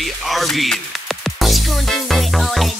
DJ Arvin. You gonna do with all